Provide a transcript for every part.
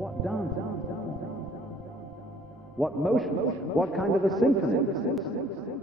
What dance? What motion? What kind of a symphony?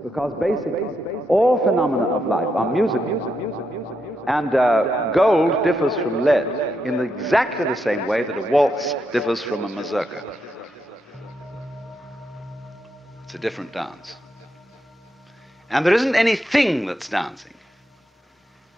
Because basically, all phenomena of life are music. And uh, gold differs from lead in exactly the same way that a waltz differs from a mazurka. It's a different dance. And there isn't anything that's dancing.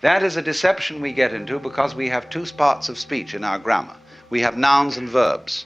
That is a deception we get into because we have two parts of speech in our grammar. We have nouns and verbs.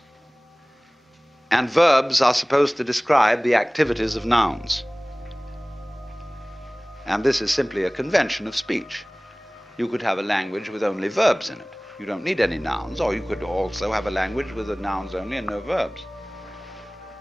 And verbs are supposed to describe the activities of nouns. And this is simply a convention of speech. You could have a language with only verbs in it. You don't need any nouns, or you could also have a language with the nouns only and no verbs.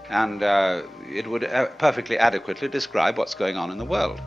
And uh, it would uh, perfectly adequately describe what's going on in the world.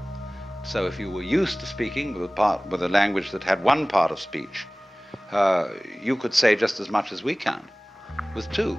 So if you were used to speaking with a, part, with a language that had one part of speech, uh, you could say just as much as we can with two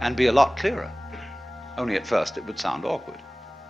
and be a lot clearer. Only at first it would sound awkward,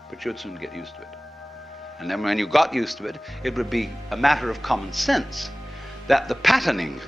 but you'd soon get used to it. And then when you got used to it, it would be a matter of common sense that the patterning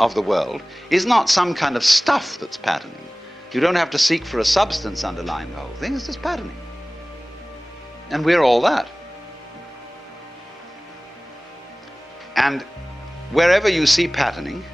of the world is not some kind of stuff that's patterning. You don't have to seek for a substance underlying the whole thing, it's just patterning. And we're all that. And wherever you see patterning,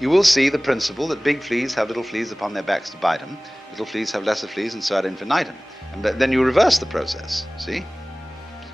you will see the principle that big fleas have little fleas upon their backs to bite them, little fleas have lesser fleas, and so ad infinitum. And then you reverse the process, see?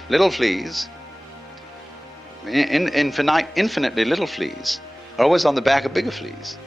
Little fleas, in, infinite, infinitely little fleas, are always on the back of bigger fleas.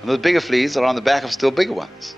And those bigger fleas are on the back of still bigger ones.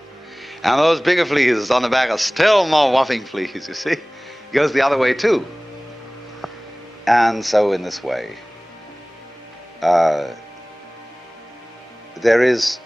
And those bigger fleas on the back of still more whopping fleas, you see? It goes the other way too. And so, in this way, uh, there is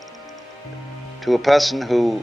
to a person who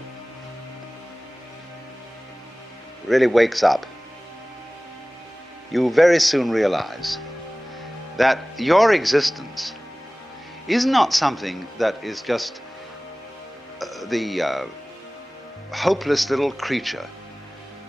really wakes up, you very soon realize that your existence is not something that is just uh, the uh, hopeless little creature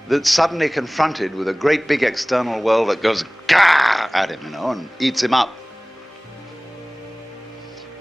that's suddenly confronted with a great big external world that goes gah at him, you know, and eats him up.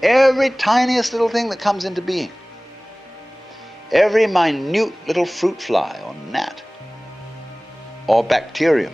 Every tiniest little thing that comes into being, every minute little fruit fly or gnat or bacterium,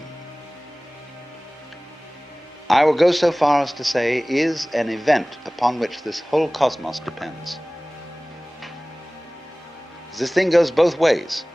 I will go so far as to say is an event upon which this whole cosmos depends. This thing goes both ways.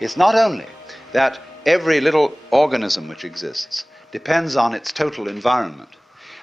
It's not only that every little organism which exists depends on its total environment,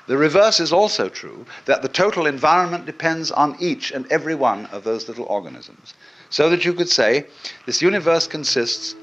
the reverse is also true that the total environment depends on each and every one of those little organisms. So that you could say this universe consists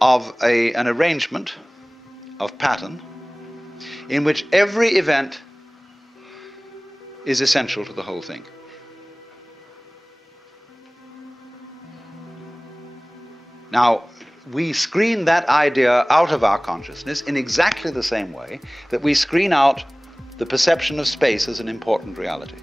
of a, an arrangement of pattern in which every event is essential to the whole thing. Now, we screen that idea out of our consciousness in exactly the same way that we screen out the perception of space as an important reality.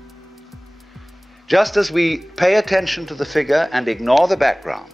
Just as we pay attention to the figure and ignore the background,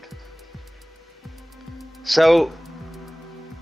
so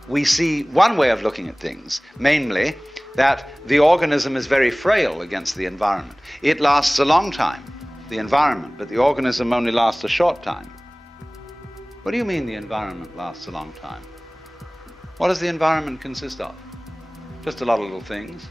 we see one way of looking at things, mainly that the organism is very frail against the environment. It lasts a long time, the environment, but the organism only lasts a short time. What do you mean the environment lasts a long time? What does the environment consist of? Just a lot of little things.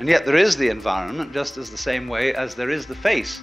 And yet there is the environment just as the same way as there is the face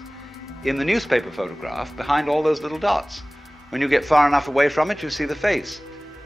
in the newspaper photograph behind all those little dots. When you get far enough away from it, you see the face.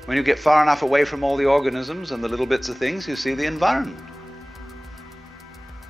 When you get far enough away from all the organisms and the little bits of things, you see the environment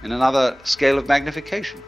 in another scale of magnification.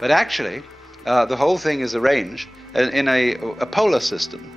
But actually, uh, the whole thing is arranged in a, a polar system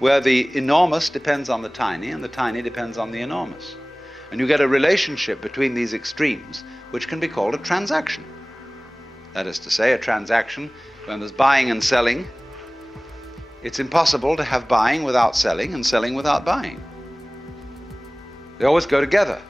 where the enormous depends on the tiny and the tiny depends on the enormous. And you get a relationship between these extremes, which can be called a transaction. That is to say, a transaction when there's buying and selling. It's impossible to have buying without selling and selling without buying. They always go together.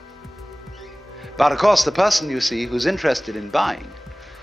But of course, the person you see who's interested in buying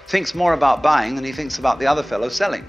thinks more about buying than he thinks about the other fellow selling.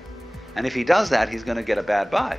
And if he does that, he's going to get a bad buy.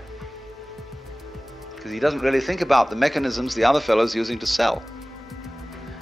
Because he doesn't really think about the mechanisms the other fellow's using to sell.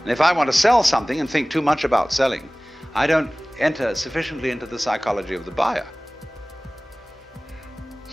And if I want to sell something and think too much about selling, I don't enter sufficiently into the psychology of the buyer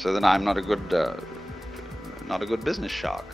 so then I'm not a good, uh, not a good business shark.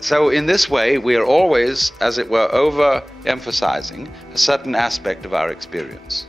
So, in this way, we are always, as it were, overemphasizing a certain aspect of our experience.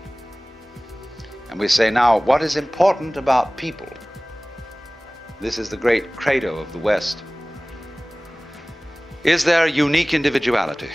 And we say, now, what is important about people? This is the great credo of the West. Is there unique individuality?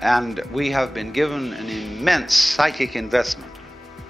And we have been given an immense psychic investment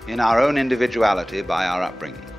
in our own individuality by our upbringing.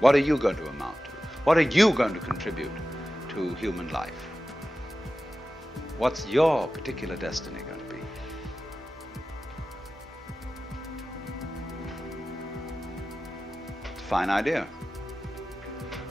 What are you going to amount to? What are you going to contribute to human life? What's your particular destiny going to be? Fine idea.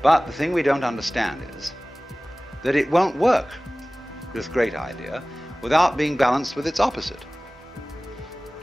But the thing we don't understand is that it won't work, this great idea, without being balanced with its opposite.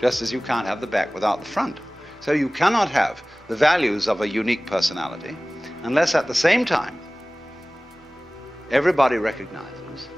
Just as you can't have the back without the front. So you cannot have the values of a unique personality unless at the same time everybody recognizes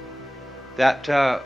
that uh,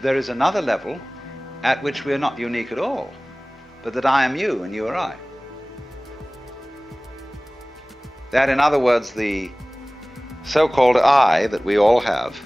there is another level at which we are not unique at all, but that I am you and you are I. That, in other words, the so called I that we all have.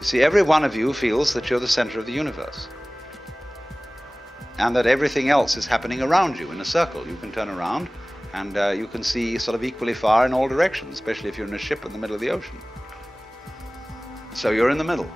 You see, every one of you feels that you're the center of the universe. And that everything else is happening around you in a circle. You can turn around and uh, you can see sort of equally far in all directions, especially if you're in a ship in the middle of the ocean. So you're in the middle.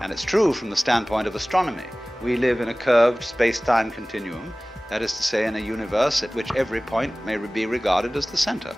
And it's true from the standpoint of astronomy. We live in a curved space time continuum that is to say, in a universe at which every point may be regarded as the center.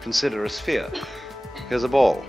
Consider a sphere. Here's a ball.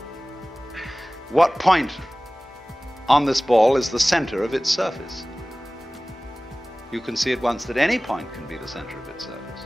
What point on this ball is the center of its surface? You can see at once that any point can be the center of its surface.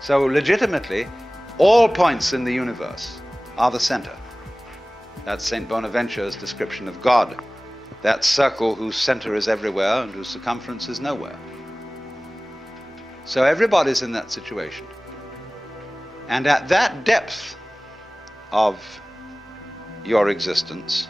So, legitimately, all points in the universe are the center. That's St. Bonaventure's description of God, that circle whose center is everywhere and whose circumference is nowhere. So everybody's in that situation. And at that depth of your existence,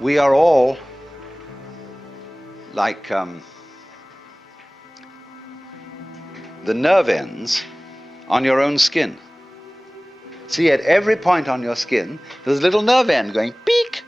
we are all like um, the nerve ends on your own skin. See, at every point on your skin, there's a little nerve end going peek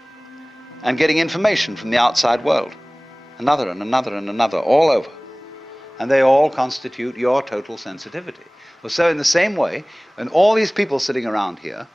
and getting information from the outside world. Another and another and another, all over and they all constitute your total sensitivity. Well, so in the same way, and all these people sitting around here,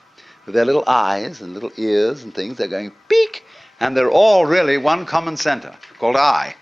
with their little eyes and little ears and things, they're going peek, and they're all really one common center called I,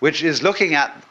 which is looking at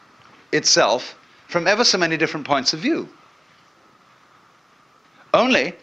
itself from ever so many different points of view. Only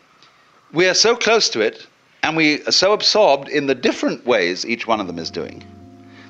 we are so close to it and we are so absorbed in the different ways each one of them is doing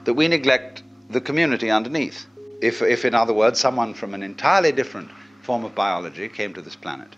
that we neglect the community underneath if, if, in other words, someone from an entirely different form of biology came to this planet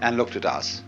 and looked at us,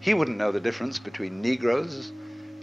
he wouldn't know the difference between Negroes,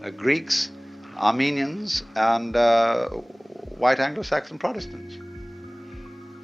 uh, Greeks, Armenians, and uh, white Anglo Saxon Protestants.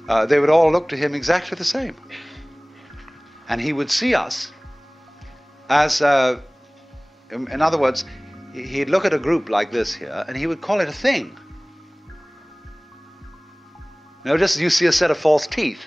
Uh, they would all look to him exactly the same. And he would see us as, uh, in other words, he'd look at a group like this here and he would call it a thing. You know, just as you see a set of false teeth,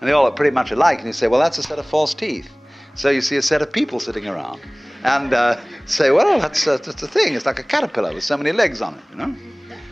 and they all look pretty much alike, and you say, well, that's a set of false teeth. So you see a set of people sitting around, and uh, say, well, that's, uh, that's a thing. It's like a caterpillar with so many legs on it, you know.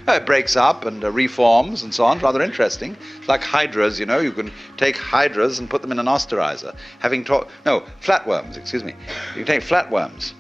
Uh, it breaks up and uh, reforms and so on. Rather interesting. It's like hydras, you know. You can take hydras and put them in an osterizer. Having taught, no, flatworms, excuse me. You can take flatworms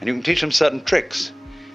and you can teach them certain tricks.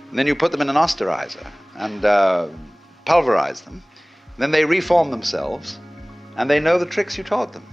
And then you put them in an osterizer and uh, pulverize them. Then they reform themselves and they know the tricks you taught them.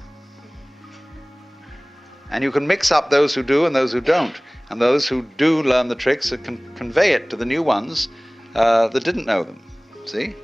And you can mix up those who do and those who don't. And those who do learn the tricks can convey it to the new ones uh, that didn't know them. See?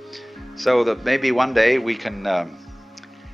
So that maybe one day we can um,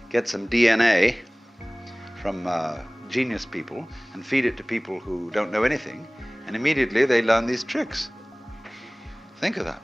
get some DNA from uh, genius people and feed it to people who don't know anything, and immediately they learn these tricks. Think of that.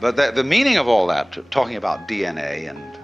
But the, the meaning of all that, talking about DNA and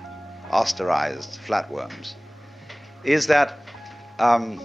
osterized flatworms, is that um,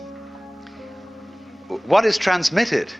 what is transmitted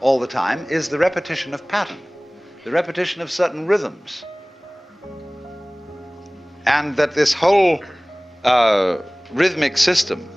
all the time is the repetition of pattern, the repetition of certain rhythms. And that this whole uh, rhythmic system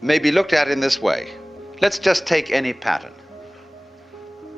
may be looked at in this way. Let's just take any pattern.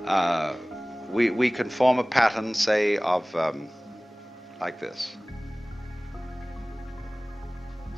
Uh, we, we can form a pattern, say, of um, like this.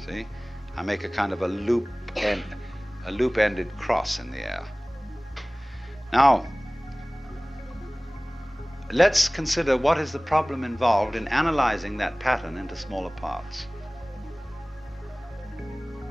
See? I make a kind of a loop end, a loop-ended cross in the air. Now, let's consider what is the problem involved in analyzing that pattern into smaller parts.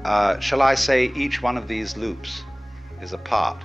Uh, shall I say each one of these loops is a part,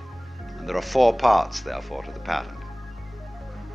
there are four parts, therefore, to the pattern.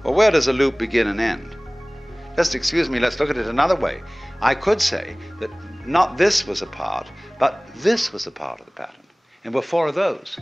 Well, where does a loop begin and end? Just excuse me, let's look at it another way. I could say that not this was a part, but this was a part of the pattern. And were four of those.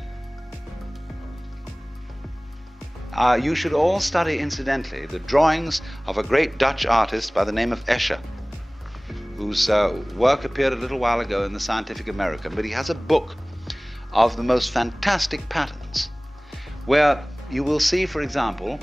Uh, you should all study, incidentally, the drawings of a great Dutch artist by the name of Escher, whose uh, work appeared a little while ago in the Scientific American. But he has a book of the most fantastic patterns, where you will see, for example,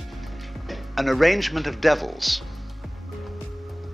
an arrangement of devils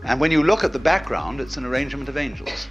and when you look at the background, it's an arrangement of angels.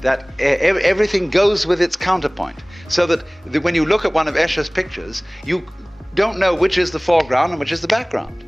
That everything goes with its counterpoint. So that when you look at one of Escher's pictures, you don't know which is the foreground and which is the background.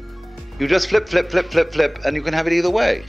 You just flip, flip, flip, flip, flip, and you can have it either way.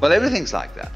Well, everything's like that.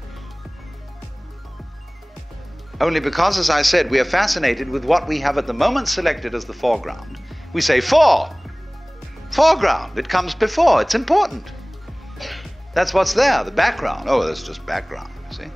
Only because, as I said, we are fascinated with what we have at the moment selected as the foreground. We say for! Foreground, it comes before, it's important. That's what's there, the background. Oh, that's just background, you see?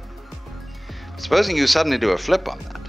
Supposing you suddenly do a flip on that,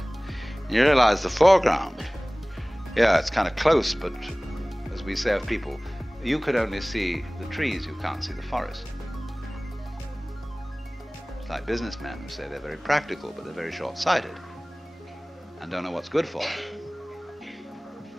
you realize the foreground, yeah, it's kind of close, but as we say of people, you could only see the trees, you can't see the forest. Like businessmen who say they're very practical, but they're very short sighted and don't know what's good for them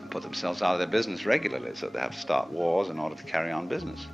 put themselves out of their business regularly, so they have to start wars in order to carry on business.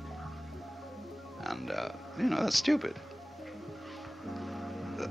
And, uh, you know, that's stupid.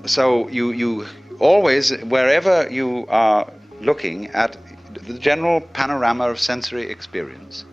So you, you always, wherever you are looking at the general panorama of sensory experience,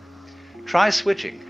try switching.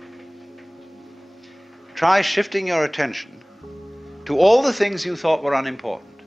Try shifting your attention to all the things you thought were unimportant,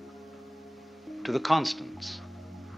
to the constants,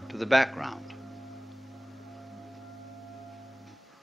to the background.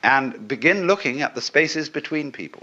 and begin looking at the spaces between people.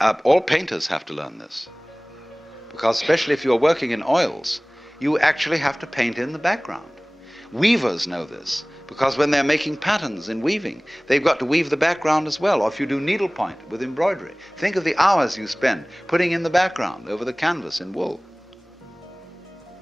Uh, all painters have to learn this. Because, especially if you're working in oils, you actually have to paint in the background. Weavers know this because when they're making patterns in weaving, they've got to weave the background as well. Or if you do needlepoint with embroidery, think of the hours you spend putting in the background over the canvas in wool.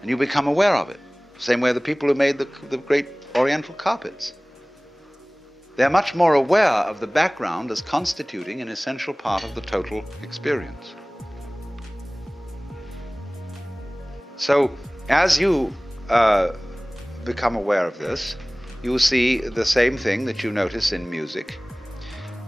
And you become aware of it. Same way the people who made the, the great oriental carpets. They're much more aware of the background as constituting an essential part of the total experience. So, as you uh, become aware of this, you see the same thing that you notice in music,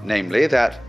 namely that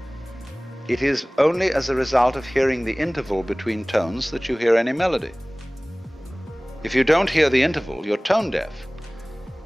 it is only as a result of hearing the interval between tones that you hear any melody. If you don't hear the interval, you're tone deaf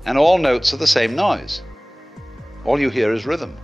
and all notes are the same noise. All you hear is rhythm.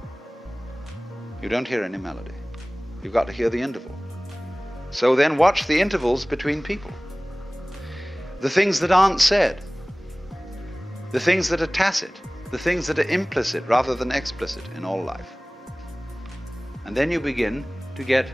You don't hear any melody. You've got to hear the interval. So then watch the intervals between people. The things that aren't said, the things that are tacit, the things that are implicit rather than explicit in all life. And then you begin to get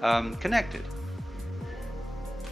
um, connected.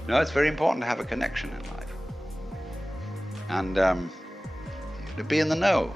You know, it's very important to have a connection in life. And um, to be in the know.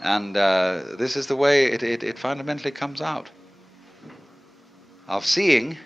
And uh, this is the way it, it, it fundamentally comes out of seeing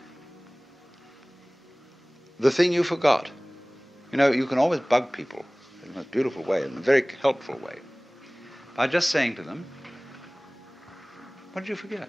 the thing you forgot. You know, you can always bug people in a beautiful way, in a very helpful way, by just saying to them, What did you forget?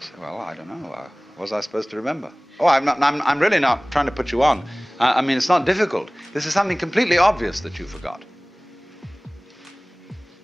Say, well, I don't know. Uh, was I supposed to remember? Oh, I'm, not, I'm, I'm really not trying to put you on. Uh, I mean, it's not difficult. This is something completely obvious that you forgot.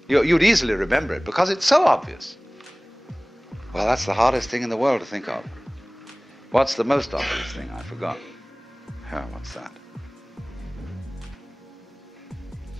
You, you'd easily remember it because it's so obvious. Well, that's the hardest thing in the world to think of. What's the most obvious thing? I forgot. Oh, what's that?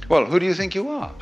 Well, who do you think you are?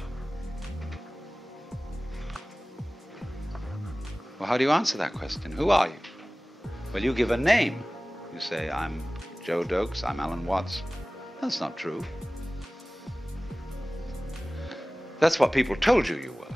Well, how do you answer that question? Who are you? Well, you give a name. You say, I'm Joe Doakes, I'm Alan Watts. That's not true. That's what people told you you were.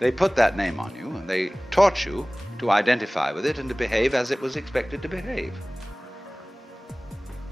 They put that name on you and they taught you to identify with it and to behave as it was expected to behave.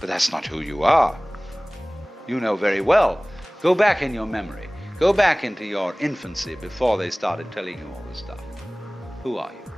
But that's not who you are. You know very well. Go back in your memory. Go back into your infancy before they started telling you all this stuff. Who are you?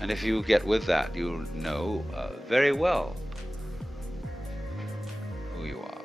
And if you get with that, you'll know uh, very well who you are.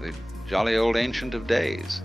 The jolly old ancient of days.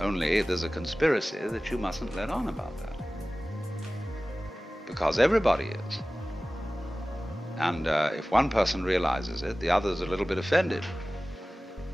Only there's a conspiracy that you mustn't let on about that. Because everybody is. And uh, if one person realizes it, the other's a little bit offended.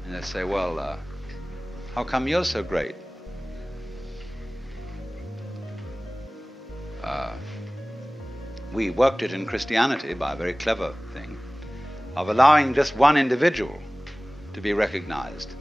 And they say, well, uh, how come you're so great? uh, we worked it in Christianity by a very clever thing of allowing just one individual to be recognized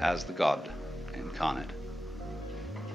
as the God incarnate.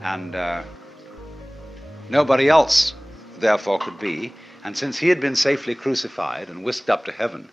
And uh, nobody else, therefore, could be. And since he had been safely crucified and whisked up to heaven,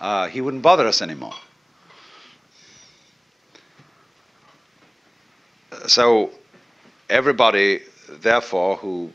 uh, he wouldn't bother us anymore. So, everybody, therefore, who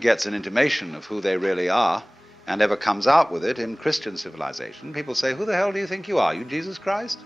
gets an intimation of who they really are and ever comes out with it in Christian civilization, people say, Who the hell do you think you are? You Jesus Christ?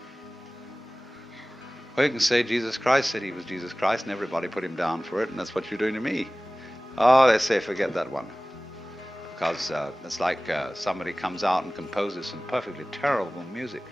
Well, you can say Jesus Christ said he was Jesus Christ, and everybody put him down for it, and that's what you're doing to me. Oh, they say, forget that one. Because uh, it's like uh, somebody comes out and composes some perfectly terrible music.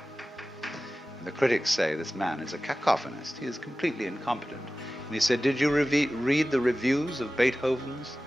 And the critics say this man is a cacophonist. He is completely incompetent. And he said, Did you read the reviews of Beethoven's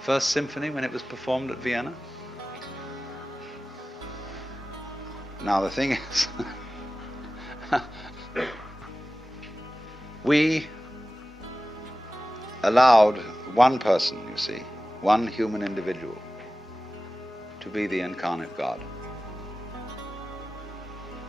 First Symphony when it was performed at Vienna? Now, the thing is, we allowed one person, you see, one human individual, to be the incarnate God.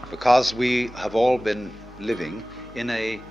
Because we have all been living in a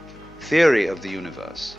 theory of the universe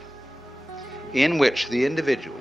in which the individual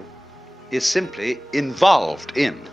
is simply involved in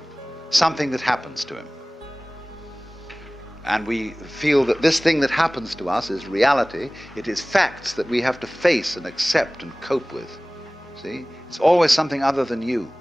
something that happens to him. And we feel that this thing that happens to us is reality. It is facts that we have to face and accept and cope with. See? It's always something other than you.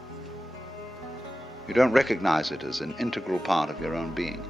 You don't recognize it as an integral part of your own being,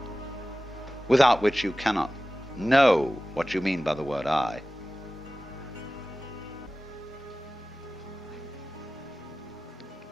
without which you cannot know what you mean by the word I.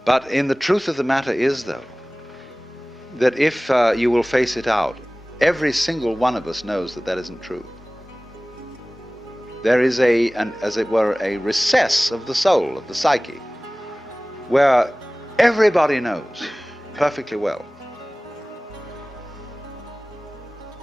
But in the truth of the matter is, though, that if uh, you will face it out, every single one of us knows that that isn't true. There is a, an, as it were, a recess of the soul, of the psyche, where everybody knows perfectly well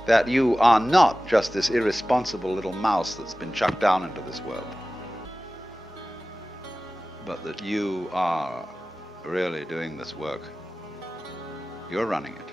that you are not just this irresponsible little mouse that's been chucked down into this world, but that you are really doing this work. You're running it.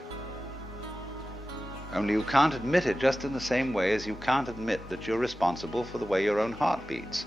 Only you can't admit it just in the same way as you can't admit that you're responsible for the way your own heart beats.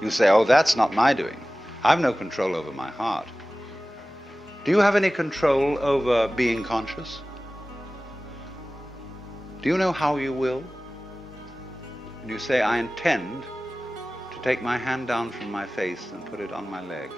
You say, oh, that's not my doing. I've no control over my heart. Do you have any control over being conscious? Do you know how you will? And you say, I intend to take my hand down from my face and put it on my leg.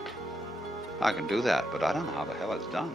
I can do that, but I don't know how the hell it's done.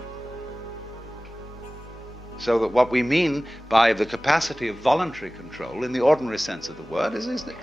So that what we mean by the capacity of voluntary control in the ordinary sense of the word is, is that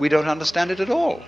we don't understand it at all.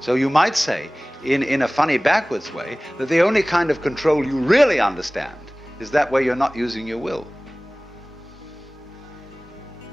So you might say, in, in a funny backwards way, that the only kind of control you really understand is that where you're not using your will.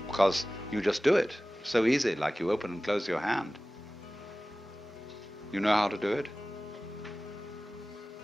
Because you just do it. So easy, like you open and close your hand. You know how to do it?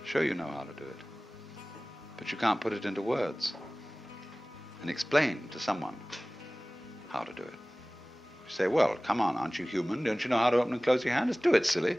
Sure, you know how to do it. But you can't put it into words and explain to someone how to do it. You say, well, come on, aren't you human? Don't you know how to open and close your hand? Just do it, silly.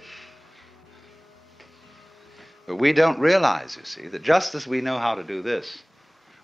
But we don't realize, you see, that just as we know how to do this,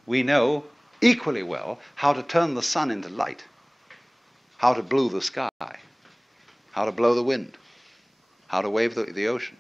we know equally well how to turn the sun into light, how to blue the sky, how to blow the wind, how to wave the, the ocean,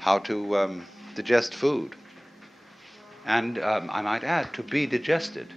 how to um, digest food, and um, I might add, to be digested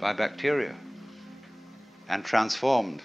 by bacteria and transformed.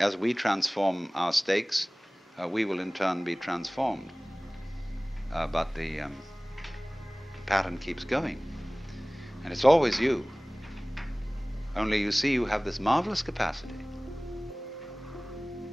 As we transform our steaks, uh, we will in turn be transformed. Uh, but the um, pattern keeps going. And it's always you. Only you see, you have this marvelous capacity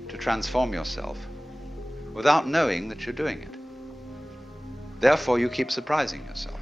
to transform yourself without knowing that you're doing it. Therefore, you keep surprising yourself.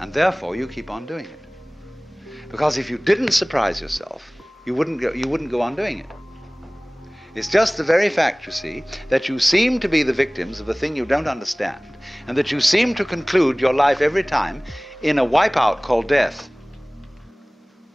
And therefore, you keep on doing it. Because if you didn't surprise yourself, you wouldn't go, you wouldn't go on doing it. It's just the very fact, you see, that you seem to be the victims of a thing you don't understand, and that you seem to conclude your life every time in a wipeout called death,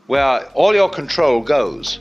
where all your control goes,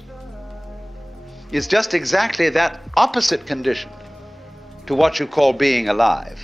is just exactly that opposite condition to what you call being alive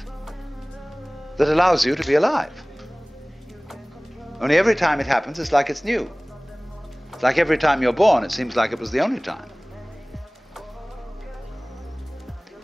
that allows you to be alive. Only every time it happens, it's like it's new. It's like every time you're born, it seems like it was the only time.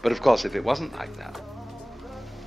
But of course, if it wasn't like that,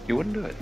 you wouldn't do it.